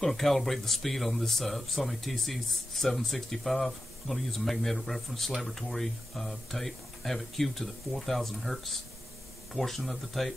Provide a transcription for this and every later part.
I'm going to calibrate the speed on this uh, Sony TC765. I'm going to use a magnetic reference laboratory uh, tape. Have it cued to the 4000 hertz portion of the tape,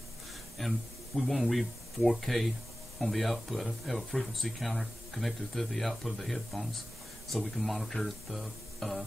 and we want to read 4K on the output. I have a frequency counter connected to the output of the headphones, so we can monitor the uh,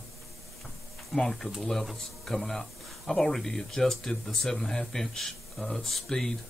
monitor the levels coming out. I've already adjusted the seven and a half inch uh, speed,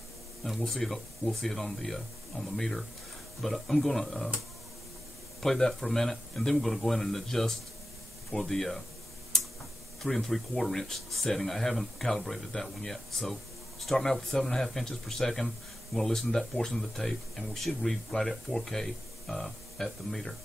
and we'll see it. We'll see it on the uh, on the meter. But I'm going to uh, play that for a minute, and then we're going to go in and adjust for the uh, three and three quarter inch setting. I haven't calibrated that one yet. So starting out with seven and a half inches per second, we're going to listen to that portion of the tape, and we should read right at 4K uh, at the meter.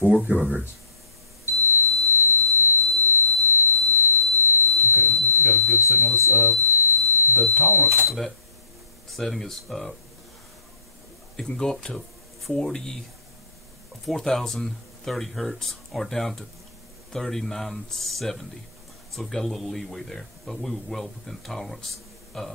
Four kilohertz. Okay, got a good signal. This, uh, the tolerance for that setting is uh, it can go up to 40 4030 hertz or down to 3970 so we've got a little leeway there but we were well within tolerance uh,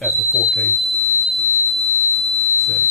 at the 4k setting.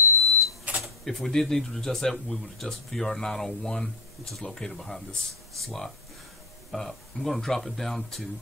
If we did need to adjust that we would adjust VR 901 which is located behind this slot. Uh, I'm going to drop it down to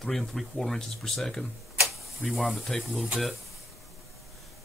three and three quarter inches per second rewind the tape a little bit.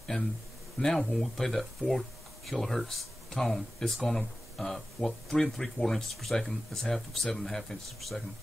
And now when we play that 4 kilohertz tone, it's going to, uh, well, 3 and 3 quarter inches per second is half of 7.5 inches per second.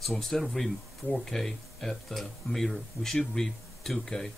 So instead of reading 4K at the meter, we should read 2K.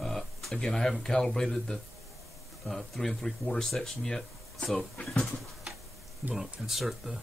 Uh, again, I haven't calibrated the uh, 3 and 3 quarter section yet, so I'm going to insert the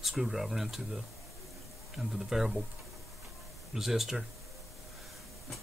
screwdriver into the into the variable resistor.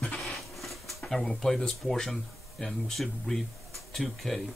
Now we're going to play this portion and we should read 2K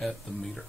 at the meter.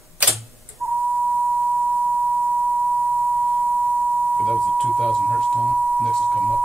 Okay, that was a 2000 hertz tone. Next is coming up.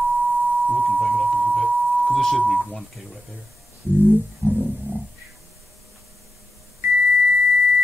We can bring it up a little bit because it should read 1K right there.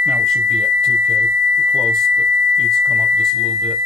Now we should be at 2K. We're close, but needs to come up just a little bit.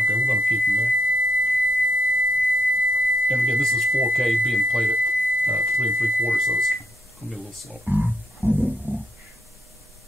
Okay, we're going to keep them there. And again, this is 4K being played at uh, three and three quarters, so it's going to be a little slow.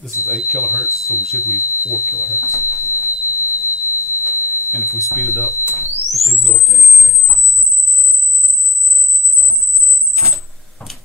This is 8 kilohertz, so we should read 4 kilohertz. And if we speed it up, it should go up to 8K.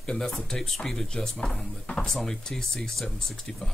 And that's the tape speed adjustment on the Sony TC765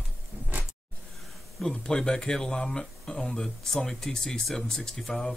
doing the playback head alignment on the Sony TC765.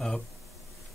Uh,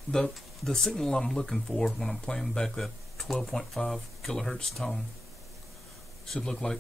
the the signal I'm looking for when I'm playing back that 12.5 kilohertz tone should look like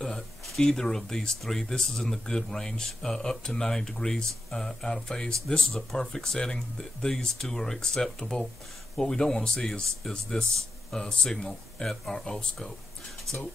uh, either of these three. This is in the good range, uh, up to 90 degrees uh, out of phase. This is a perfect setting. Th these two are acceptable. What we don't want to see is is this uh, signal at our O scope. So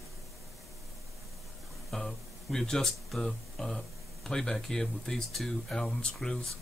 uh, we adjust the uh, playback head with these two Allen screws.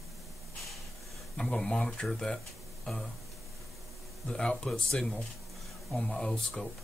I'm going to monitor that uh, the output signal on my O-scope.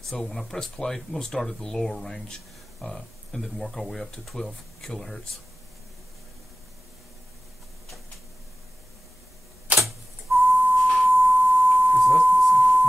So when I press play, I'm going to start at the lower range uh, and then work our way up to 12 kilohertz.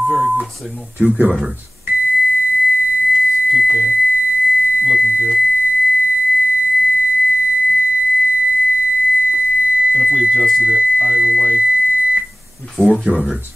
Very good signal. Two kilohertz. 4 kilohertz.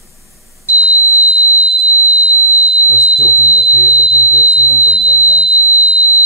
That's tilting the head a little bit, so we're going to bring it back down.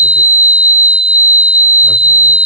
We'll get back where it was.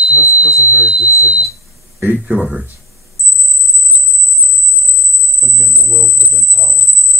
So that's, that's a very good signal. 8 kilohertz. Again, we're well within tolerance.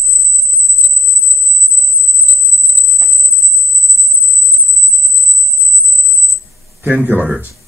Ten kilohertz.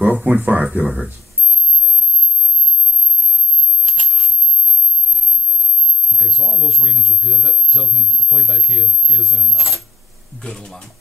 12.5 kilohertz. Okay, so all those readings are good. That tells me that the playback head is in uh, good alignment.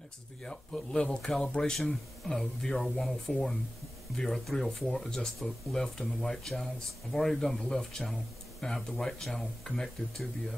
Next is the output level calibration of VR104 and VR304 adjust the left and the right channels. I've already done the left channel. Now I have the right channel connected to the uh,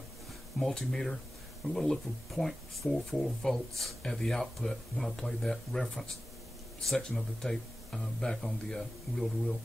multimeter. I'm going to look for 0.44 volts at the output when I play that reference section of the tape uh, back on the uh, reel-to-reel.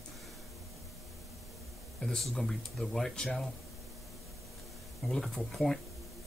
And this is going to be the right channel. And we're looking for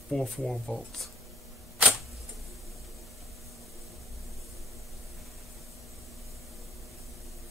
0.44 volts.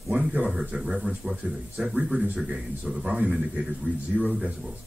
One kilohertz at reference fluxivity. Set reproducer gain so the volume indicators read zero decibels.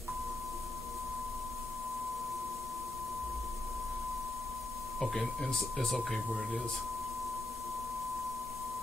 Okay, it's, it's okay where it is.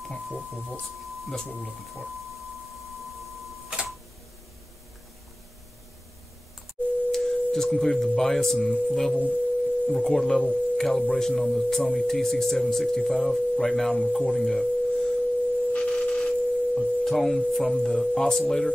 0.44 volts. That's what we're looking for. Just completed the bias and level, record level calibration on the Sony TC765. Right now I'm recording a tone from the oscillator.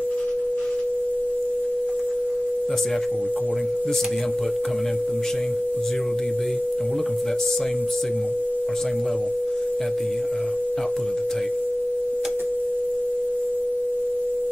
That's the actual recording. This is the input coming into the machine, 0 dB, and we're looking for that same signal or same level at the uh, output of the tape.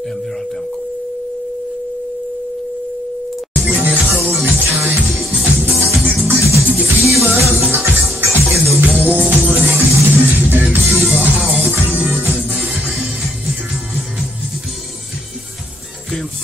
And they're identical. when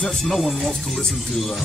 since no one wants to listen to uh,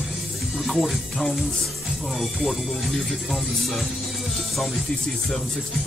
recorded tones, a little music on this uh, Sony TC765.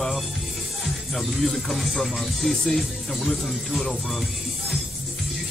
Now the music coming from a PC, and we're listening to it over a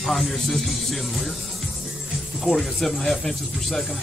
Pioneer system, see in the rear. Recording at seven and a half inches per second.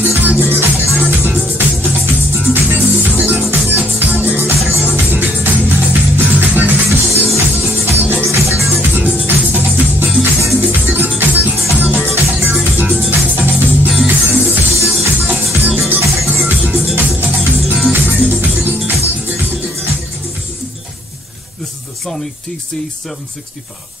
Sony TC765.